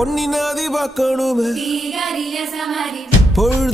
பொன்னி நாதி பார்க்கணுமே பொழுது